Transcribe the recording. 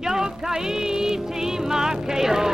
Yo caiti ma che